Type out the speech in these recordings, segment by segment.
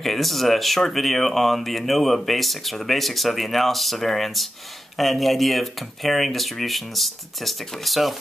Okay, this is a short video on the ANOVA basics, or the basics of the analysis of variance, and the idea of comparing distributions statistically. So,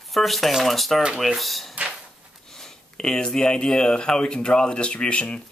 first thing I want to start with is the idea of how we can draw the distribution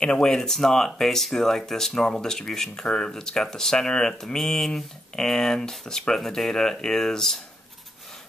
in a way that's not basically like this normal distribution curve that's got the center at the mean and the spread in the data is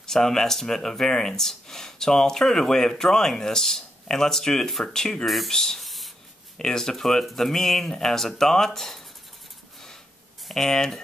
some estimate of variance. So an alternative way of drawing this, and let's do it for two groups, is to put the mean as a dot and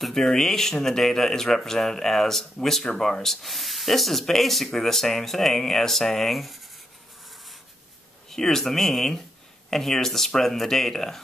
the variation in the data is represented as whisker bars. This is basically the same thing as saying here's the mean and here's the spread in the data.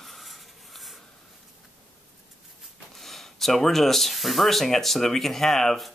So we're just reversing it so that we can have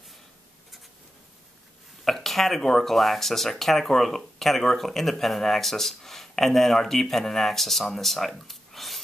a categorical axis, or categorical, categorical independent axis, and then our dependent axis on this side.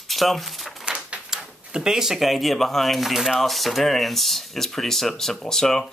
So the basic idea behind the analysis of variance is pretty simple. So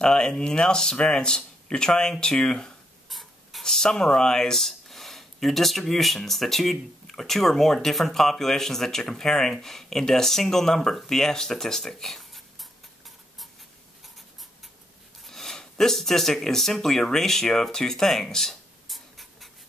uh, in the analysis of variance, you're trying to summarize your distributions, the two or two or more different populations that you're comparing into a single number, the F statistic. This statistic is simply a ratio of two things.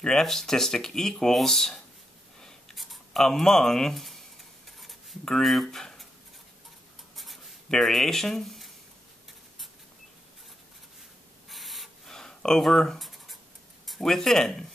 Your F statistic equals among group variation over within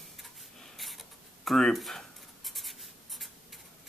group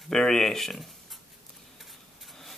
variation.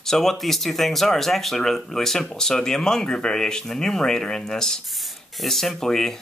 So what these two things are is actually re really simple. So the among group variation, the numerator in this, is simply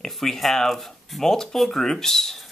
if we have multiple groups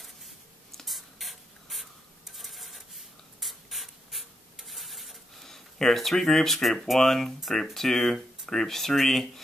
Here are three groups, group 1, group 2, group 3,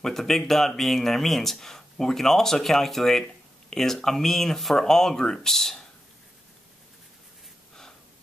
with the big dot being their means. What we can also calculate is a mean for all groups.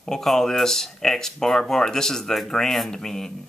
We'll call this x bar bar. This is the grand mean.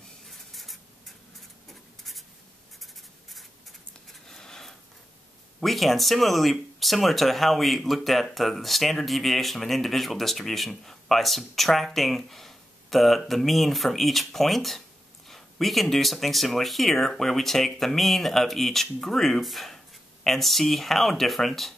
We can, similarly, similar to how we looked at the, the standard deviation of an individual distribution by subtracting the, the mean from each point, we can do something similar here where we take the mean of each group and see how different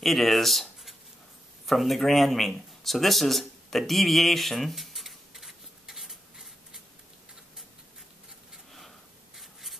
it is from the grand mean. So this is the deviation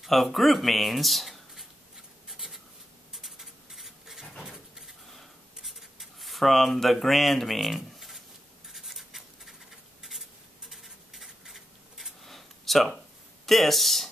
of group means from the grand mean. So this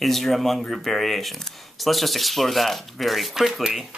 is your among group variation. So let's just explore that very quickly.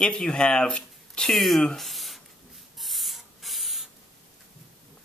If you have two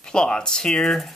plots here.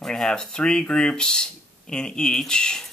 We're going to have three groups in each.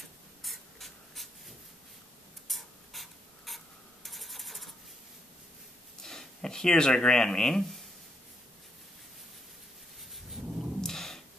And here's our grand mean.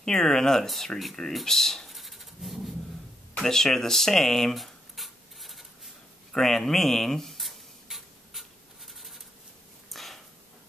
Here are another three groups that share the same grand mean.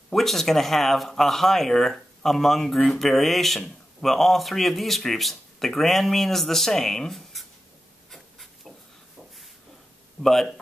Which is going to have a higher among group variation? Well, all three of these groups, the grand mean is the same, but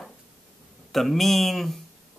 the mean,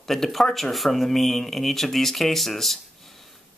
the departure from the mean in each of these cases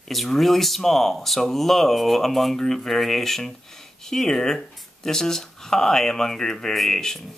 is really small, so low among group variation. Here, this is high among group variation.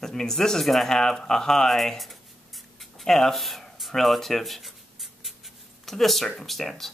That means this is going to have a high f relative to this circumstance.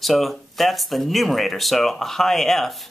So that's the numerator. So a high f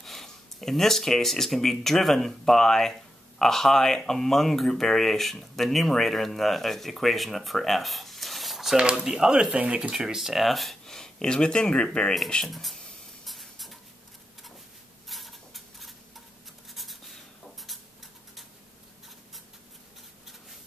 in this case is going to be driven by a high among group variation, the numerator in the uh, equation for f. So the other thing that contributes to f is within group variation.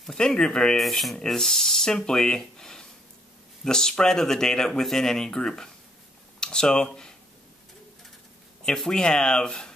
Within group variation is simply the spread of the data within any group. So if we have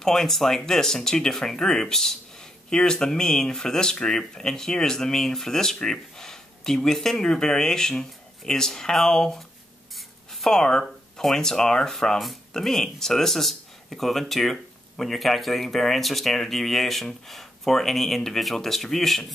points like this in two different groups, here's the mean for this group, and here's the mean for this group. The within group variation is how far points are from the mean. So this is equivalent to when you're calculating variance or standard deviation for any individual distribution.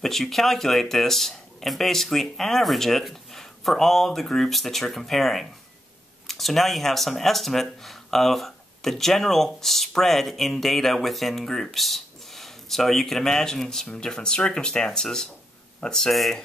But you calculate this and basically average it for all of the groups that you're comparing. So now you have some estimate of the general spread in data within groups. So you can imagine some different circumstances. Let's say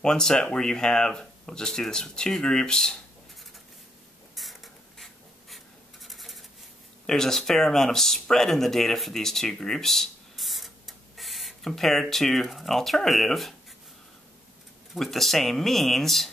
one set where you have, we'll just do this with two groups, there's a fair amount of spread in the data for these two groups compared to an alternative with the same means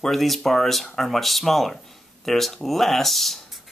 where these bars are much smaller. There's less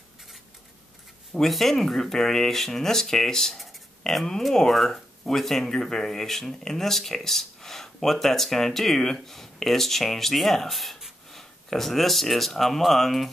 within group variation in this case and more within group variation in this case. What that's going to do is change the F because this is among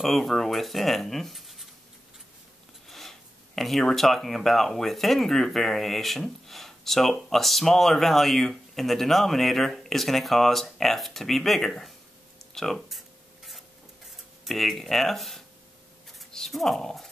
over within and here we're talking about within group variation. So a smaller value in the denominator is going to cause f to be bigger. So big F, small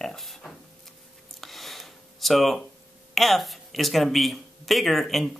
f. So f is going to be bigger in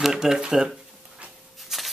the, the, the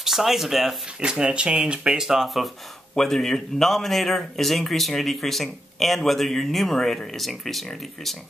size of f is going to change based off of whether your denominator is increasing or decreasing and whether your numerator is increasing or decreasing.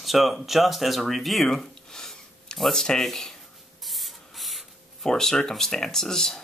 So just as a review, let's take four circumstances.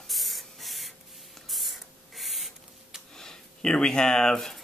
Here we have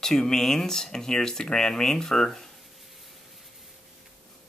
two means, and here's the grand mean for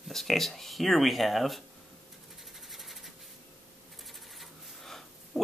this case. Here we have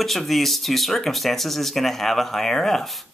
which of these two circumstances is going to have a higher f?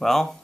Well,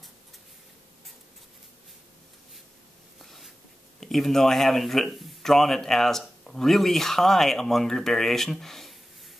even though I haven't drawn it as really high among group variation,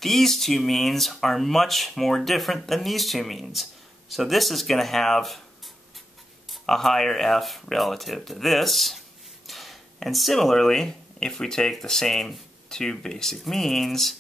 these two means are much more different than these two means. So this is going to have a higher f relative to this. And similarly, if we take the same two basic means,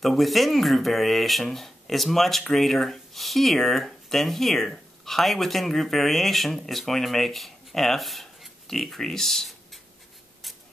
The within group variation is much greater here than here. High within group variation is going to make f decrease,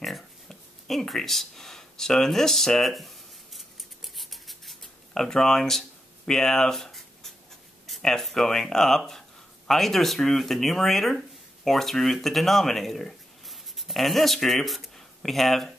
here, increase. So in this set of drawings, we have f going up either through the numerator or through the denominator. And in this group, we have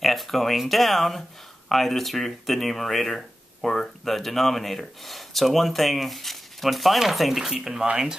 f going down either through the numerator or the denominator. So one thing, one final thing to keep in mind,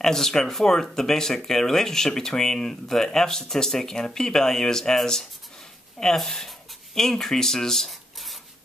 as described before, the basic uh, relationship between the f statistic and a p-value is as f increases,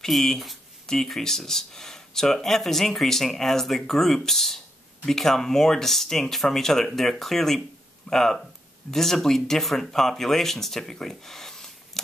p decreases. So f is increasing as the groups become more distinct from each other. They're clearly uh, visibly different populations typically.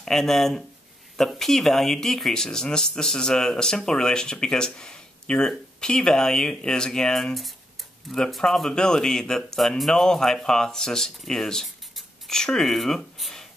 And then the p-value decreases. And this, this is a, a simple relationship because your p-value is, again, the probability that the null hypothesis is true,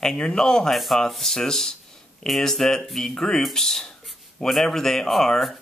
and your null hypothesis is that the groups, whatever they are,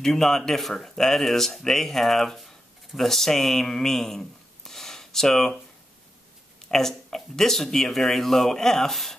do not differ. That is, they have the same mean. So, as this would be a very low f,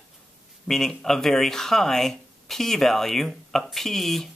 meaning a very high p-value, a p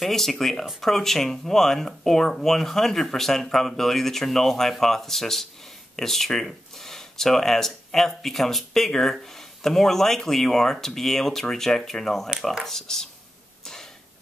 basically approaching 1 or 100% probability that your null hypothesis is true. So as f becomes bigger, the more likely you are to be able to reject your null hypothesis.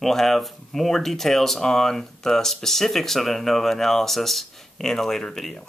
We'll have more details on the specifics of an ANOVA analysis in a later video.